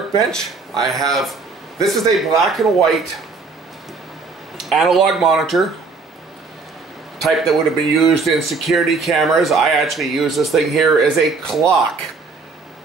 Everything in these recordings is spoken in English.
workbench, I have, this is a black and white analog monitor type that would have been used in security cameras. I actually use this thing here as a clock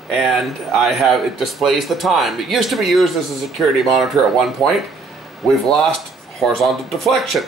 and I have it displays the time. It used to be used as a security monitor at one point. We've lost horizontal deflection.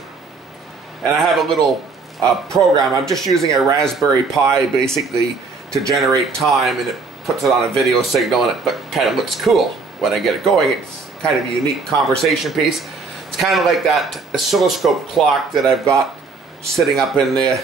And I have a little uh, program. I'm just using a Raspberry Pi basically to generate time and it puts it on a video signal and it but kind of looks cool when I get it going. It's kind of a unique conversation piece. It's kind of like that oscilloscope clock that I've got sitting up in the,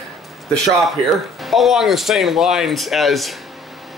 the shop here. Along the same lines as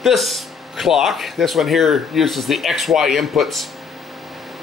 this clock. This one here uses the XY inputs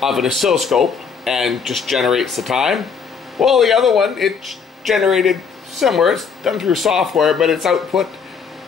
of an oscilloscope and just generates the time. Well, the other one, it's generated somewhere. It's done through software, but it's output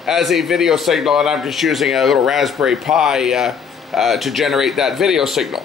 as a video signal, and I'm just using a little Raspberry Pi uh, uh, to generate that video signal.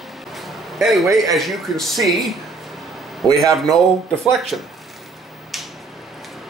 Anyway, as you can see, we have no deflection.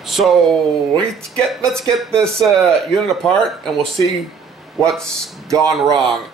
So let's get let's get this uh, unit apart, and we'll see what's gone wrong.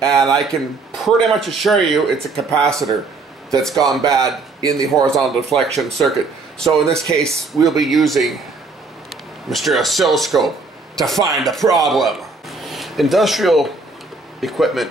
And I can pretty much assure you it's a capacitor that's gone bad in the horizontal deflection circuit. So in this case, we'll be using Mr. Oscilloscope to find the problem. Industrial equipment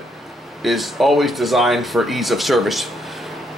is always designed for ease of service.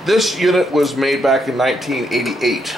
This unit was made back in 1988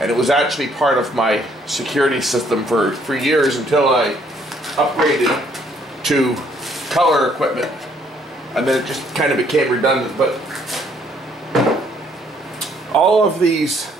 and it was actually part of my security system for, for years until I upgraded to color equipment and then it just kind of became redundant but all of these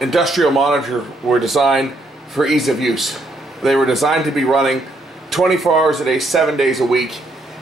industrial monitors were designed for ease of use they were designed to be running 24 hours a day seven days a week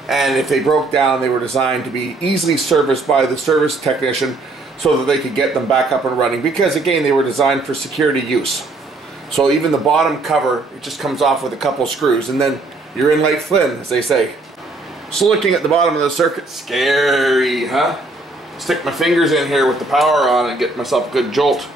and if they broke down they were designed to be easily serviced by the service technician so that they could get them back up and running because again they were designed for security use so even the bottom cover, it just comes off with a couple screws and then you're in like Flynn, as they say. So looking at the bottom of the circuit, scary, huh? Stick my fingers in here with the power on and get myself a good jolt.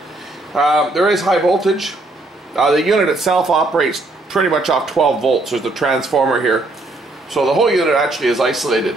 Uh, there is high voltage. Uh, the unit itself operates pretty much off 12 volts. There's the transformer here. So the whole unit actually is isolated.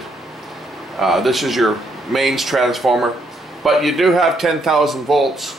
Uh, this is your mains transformer. But you do have 10,000 volts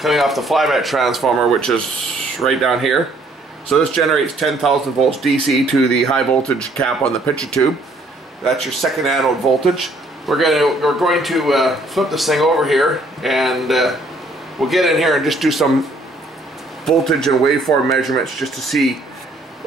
coming off the flyback transformer, which is right down here. So this generates 10,000 volts DC to the high voltage cap on the picture tube. That's your second anode voltage. We're going to we're going to uh, flip this thing over here, and uh, we'll get in here and just do some voltage and waveform measurements just to see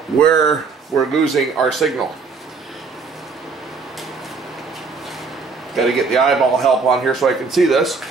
where we're losing our signal. Got to get the eyeball help on here so I can see this.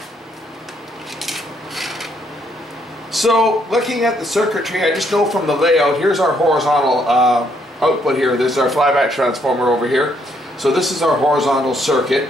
So looking at the circuitry, I just know from the layout, here's our horizontal uh, output here. This is our flyback transformer over here. So this is our horizontal circuit.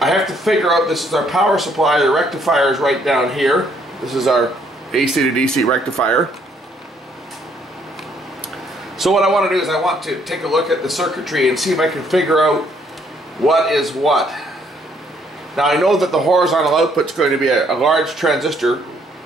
I have to figure out, this is our power supply, the rectifier is right down here. This is our AC to DC rectifier. So what I want to do is I want to take a look at the circuitry and see if I can figure out what is what. Now I know that the horizontal output is going to be a, a large transistor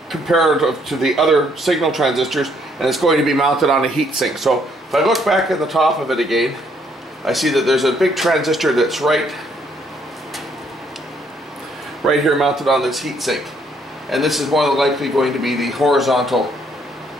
comparative to the other signal transistors and it's going to be mounted on a heat sink. So if I look back at the top of it again, I see that there's a big transistor that's right right here mounted on this heat sink. And this is more than likely going to be the horizontal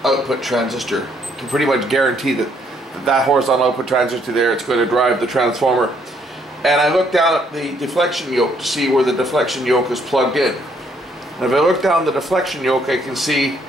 output transistor. Can pretty much guarantee that that horizontal output transistor there, it's going to drive the transformer. And I look down at the deflection yoke to see where the deflection yoke is plugged in. And if I look down the deflection yoke, I can see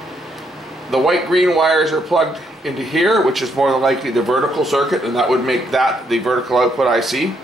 the white-green wires are plugged into here, which is more than likely the vertical circuit, and that would make that the vertical output IC.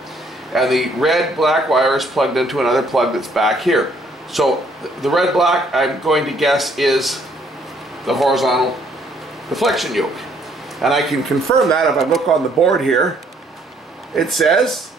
And the red-black wire is plugged into another plug that's back here. So the red-black, I'm going to guess, is the horizontal deflection yoke. And I can confirm that if I look on the board here. It says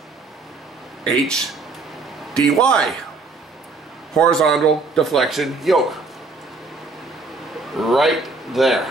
HDY horizontal deflection yoke. Right there.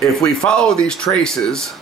If we follow these traces,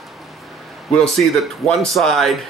we'll see that one side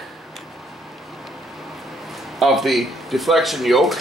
of the deflection yoke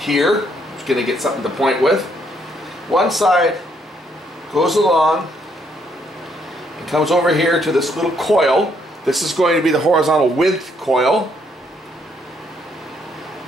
here. It's going to get something to point with, one side goes along It comes over here to this little coil. This is going to be the horizontal width coil.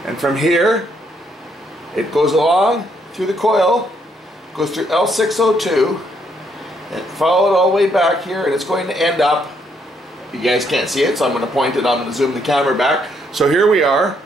And from here, it goes along through the coil, goes through L602, and follow it all the way back here, and it's going to end up, you guys can't see it, so I'm going to point it, I'm going to zoom the camera back. So here we are.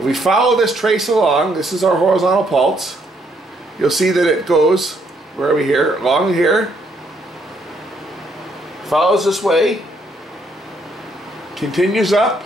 We follow this trace along, this is our horizontal pulse. You'll see that it goes, where are we here, along here, follows this way, continues up,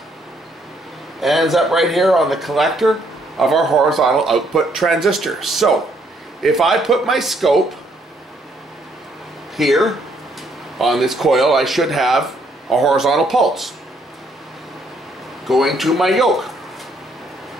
ends up right here on the collector of our horizontal output transistor. So, if I put my scope here on this coil, I should have a horizontal pulse going to my yoke.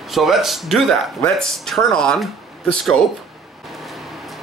So let's do that. Let's turn on the scope.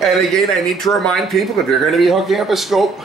And again, I need to remind people if you're going to be hooking up a scope,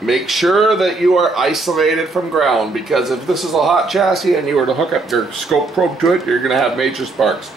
make sure that you are isolated from ground because if this is a hot chassis and you were to hook up your scope probe to it, you're going to have major sparks.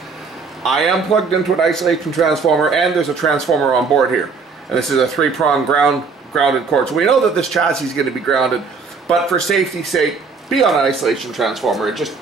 I am plugged into an isolation transformer and there's a transformer on board here. And this is a three-prong ground grounded cord. So we know that this chassis is going to be grounded, but for safety's sake, be on an isolation transformer. It just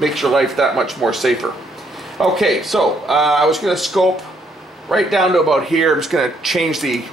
makes your life that much more safer. Okay, so uh, I was going to scope right down to about here. I'm just going to change the,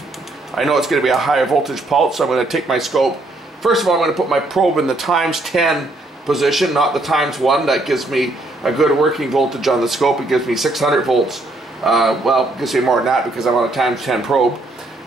I know it's going to be a high voltage pulse, so I'm going to take my scope. First of all, I'm going to put my probe in the times 10 position, not the times 1. That gives me a good working voltage on the scope. It gives me 600 volts. Uh, well, it gives me more than that because I'm on a times 10 probe.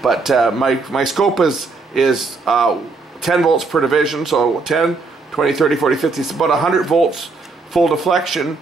But uh, my, my scope is, is uh, 10 volts per division, so 10, 20, 30, 40, 50, it's about 100 volts full deflection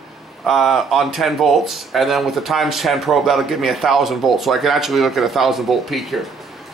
uh, on 10 volts, and then with the times 10 probe, that'll give me a thousand volts. So I can actually look at a thousand volt peak here.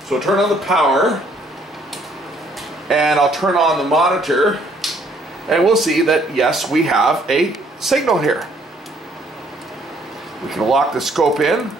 So turn on the power, and I'll turn on the monitor, and we'll see that yes, we have a signal here. We can lock the scope in,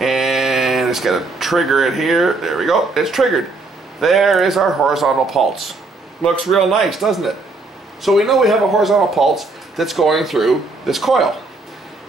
and it's going to trigger it here. There we go. It's triggered. There is our horizontal pulse. Looks real nice, doesn't it? So we know we have a horizontal pulse that's going through this coil.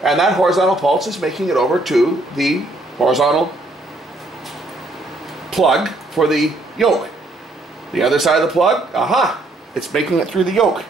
And that horizontal pulse is making it over to the horizontal plug for the yoke. The other side of the plug, aha, it's making it through the yoke.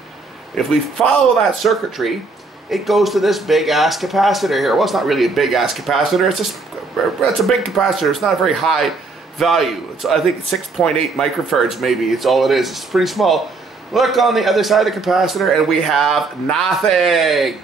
If we follow that circuitry, it goes to this big ass capacitor here. Well, it's not really a big ass capacitor. It's just it's a big capacitor. It's not a very high value. It's I think 6.8 microfarads maybe. It's all it is. It's pretty small. Look on the other side of the capacitor and we have nothing.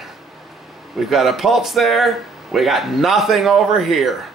We've got a pulse there. We got nothing over here.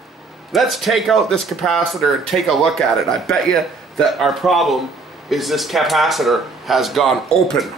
Let's take out this capacitor and take a look at it. I bet you that our problem is this capacitor has gone open.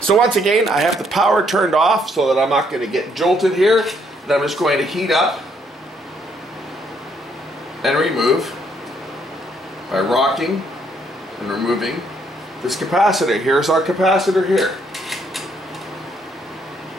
So once again, I have the power turned off so that I'm not going to get jolted here. And I'm just going to heat up and remove by rocking and removing this capacitor. Here's our capacitor here.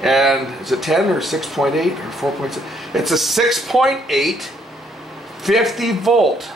And is it 10 or 6.8 or 4.6? It's a 6.8 50 volt.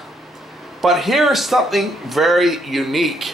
But here's something very unique.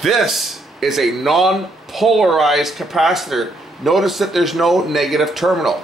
This is a non-polarized capacitor. Notice that there's no negative terminal.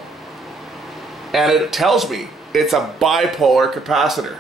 And it tells me it's a bipolar capacitor.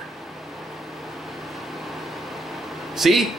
See?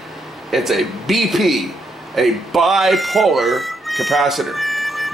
It's a BP, a bipolar capacitor,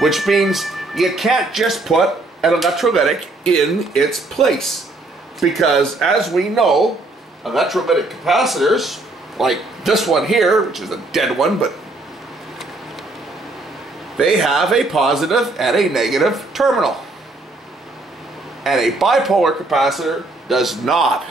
which means you can't just put an electrolytic in its place. Because as we know, electrolytic capacitors, like this one here, which is a dead one, but they have a positive and a negative terminal. And a bipolar capacitor does not.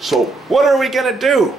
So what are we going to do?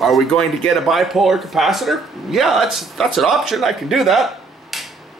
Are we going to get a bipolar capacitor? Yeah, that's, that's an option. I can do that.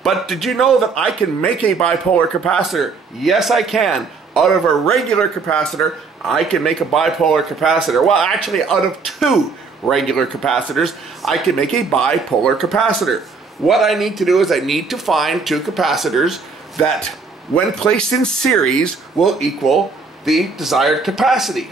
But did you know that I can make a bipolar capacitor? Yes, I can. Out of a regular capacitor, I can make a bipolar capacitor. Well, actually, out of two regular capacitors, I can make a bipolar capacitor. What I need to do is I need to find two capacitors that, when placed in series, will equal the desired capacity.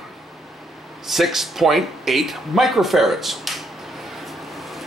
6.8 microfarads.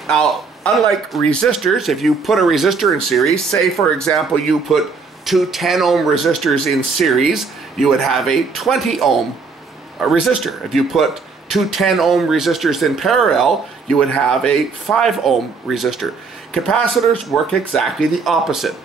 Now, unlike resistors, if you put a resistor in series, say for example you put two 10 ohm resistors in series, you would have a 20 ohm uh, resistor. If you put two 10 ohm resistors in parallel, you would have a 5 ohm resistor. Capacitors work exactly the opposite.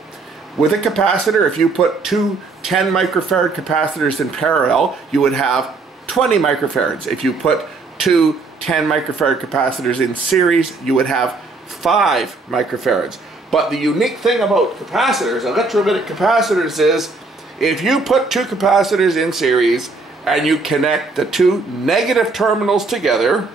With a capacitor, if you put two 10 microfarad capacitors in parallel, you would have 20 microfarads. If you put two 10 microfarad capacitors in series, you would have 5 microfarads. But the unique thing about capacitors, electrolytic capacitors, is if you put two capacitors in series and you connect the two negative terminals together,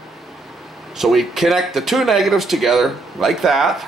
so we connect the two negatives together like that,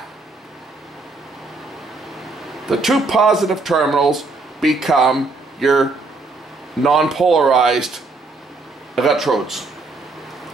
the two positive terminals become your non-polarized electrodes.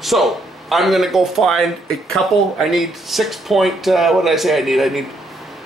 So I'm going to go find a couple. I need six point. Uh, what did I say? I need. I need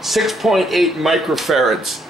6.8 microfarads.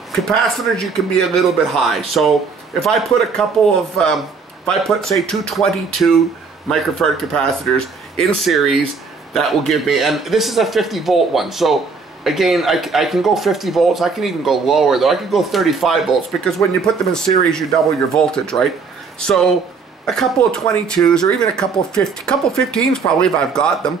Capacitors you can be a little bit high. So if I put a couple of, um, if I put say 222 microfarad capacitors in series, that will give me. And this is a 50 volt one. So again, I, I can go 50 volts. I can even go lower though. I can go 35 volts because when you put them in series, you double your voltage, right? So a couple of 22s or even a couple of 50, couple 15s probably if I've got them.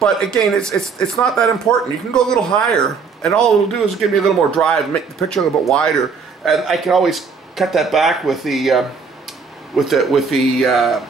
But again, it's, it's, it's not that important. You can go a little higher and all it'll do is give me a little more drive, make the picture a little bit wider. And I can always cut that back with the, uh, with the, with the, uh,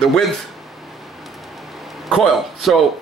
the width coil. So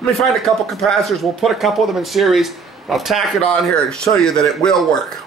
let me find a couple capacitors. We'll put a couple of them in series. I'll tack it on here and show you that it will work.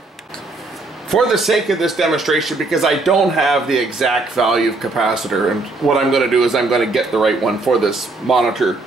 For the sake of this demonstration, because I don't have the exact value of capacitor, and what I'm going to do is I'm going to get the right one for this monitor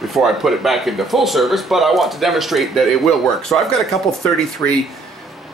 before I put it back into full service, but I want to demonstrate that it will work. So I've got a couple 33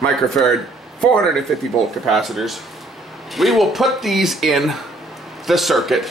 microfarad 450 volt capacitors. We will put these in the circuit.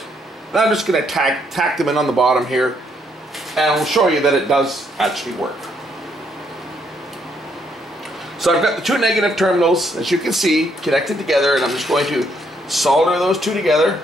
I'm just going to tack, tack them in on the bottom here and I'll show you that it does actually work. So I've got the two negative terminals, as you can see, connected together, and I'm just going to solder those two together.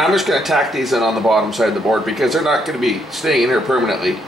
I'm just going to tack these in on the bottom side of the board because they're not going to be staying in here permanently.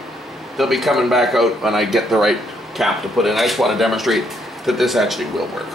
They'll be coming back out when I get the right cap to put in. I just want to demonstrate that this actually will work.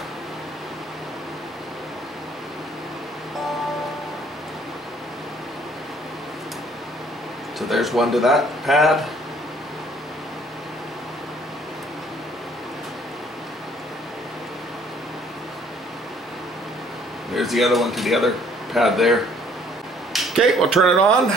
So there's one to that pad. There's the other one to the other pad there. Okay, we'll turn it on.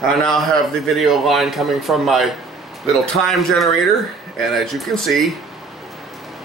I now have the video line coming from my little time generator and as you can see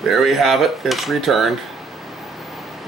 there we have it. It's returned.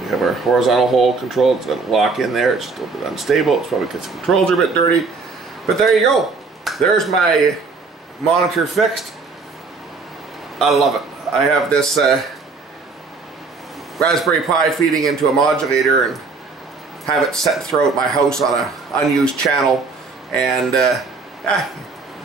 We have our horizontal hold control. It's got a lock in there. It's a little bit unstable. It's probably because the controls are a bit dirty. But there you go. There's my monitor fixed. I love it. I have this uh, Raspberry Pi feeding into a modulator and have it set throughout my house on an unused channel and uh, ah,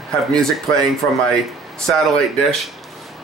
have music playing from my satellite dish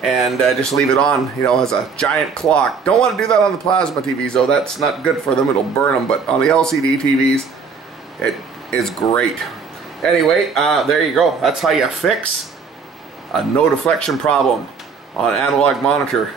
and uh, just leave it on you know as a giant clock. Don't want to do that on the plasma TVs though. That's not good for them. It'll burn them but on the LCD TVs it is great. Anyway uh, there you go. That's how you fix a no deflection problem on analog monitor.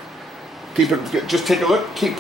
Keep it just take a look keep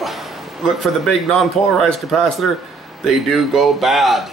look for the big non-polarized capacitor they do go bad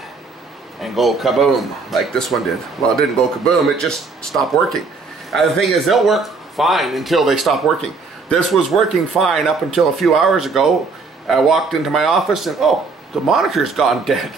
and go kaboom like this one did. Well, it didn't go kaboom, it just stopped working. And the thing is, they'll work fine until they stop working. This was working fine up until a few hours ago. I walked into my office and, oh, the monitor's gone dead.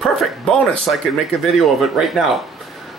Perfect, bonus, I can make a video of it right now.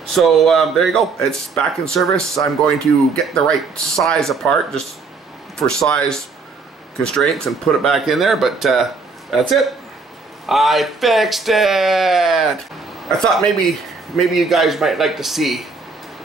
So um, there you go, it's back in service. I'm going to get the right size apart just for size constraints and put it back in there, but uh, that's it. I fixed it! I thought maybe maybe you guys might like to see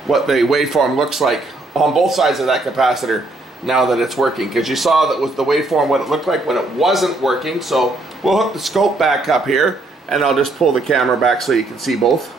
what the waveform looks like on both sides of that capacitor now that it's working because you saw that with the waveform what it looked like when it wasn't working. So we'll hook the scope back up here and I'll just pull the camera back so you can see both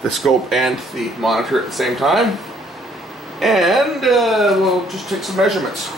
the scope and the monitor at the same time. And uh, we'll just take some measurements.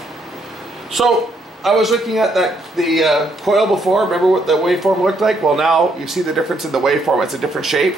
So I was looking at that the uh, coil before. Remember what the waveform looked like? Well, now you see the difference in the waveform. It's a different shape.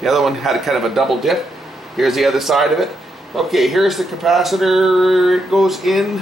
The other one had kind of a double dip. Here's the other side of it. Okay, here's the capacitor. It goes in.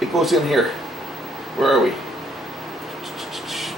It goes in here. Where are we?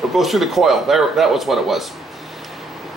It goes through the coil. There, that was what it was.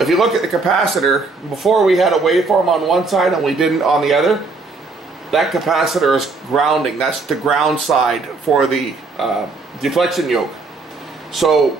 If you look at the capacitor, before we had a waveform on one side and we didn't on the other, that capacitor is grounding. That's the ground side for the uh, deflection yoke. So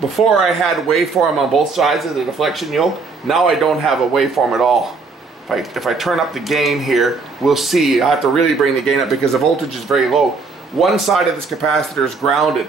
before I had waveform on both sides of the deflection yoke, now I don't have a waveform at all. If I, if I turn up the gain here, we'll see. I have to really bring the gain up because the voltage is very low. One side of this capacitor is grounded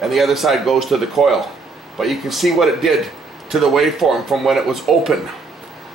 and the other side goes to the coil. But you can see what it did to the waveform from when it was open.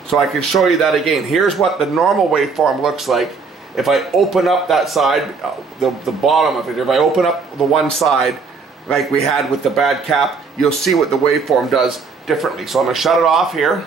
So I can show you that again. Here's what the normal waveform looks like. If I open up that side, uh, the, the bottom of it, if I open up the one side, like we had with the bad cap, you'll see what the waveform does differently. So I'm going to shut it off here,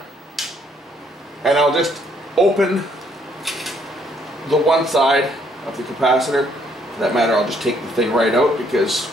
and I'll just open the one side of the capacitor. For that matter, I'll just take the thing right out because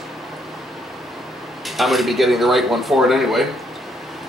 I'm going to be getting the right one for it anyway.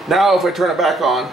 Now if I turn it back on,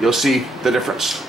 you'll see the difference.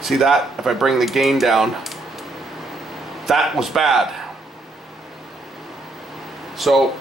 See that? If I bring the gain down, that was bad. So,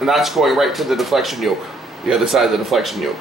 and that's going right to the deflection yoke, the other side of the deflection yoke.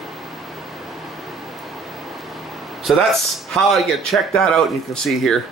So that's how I get check that out and you can see here.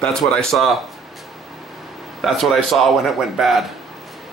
That's what I saw. That's what I saw when it went bad.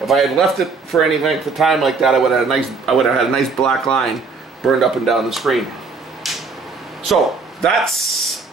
If I had left it for any length of time like that, I would have had a nice I would have had a nice black line burned up and down the screen. So that's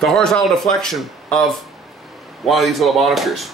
the horizontal deflection of one of these little monitors.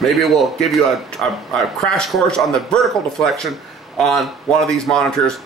Maybe we'll give you a, a, a, crash course on the vertical deflection on one of these monitors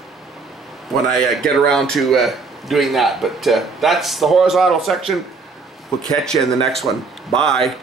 when I uh, get around to uh, doing that. But uh, that's the horizontal section. We'll catch you in the next one. Bye.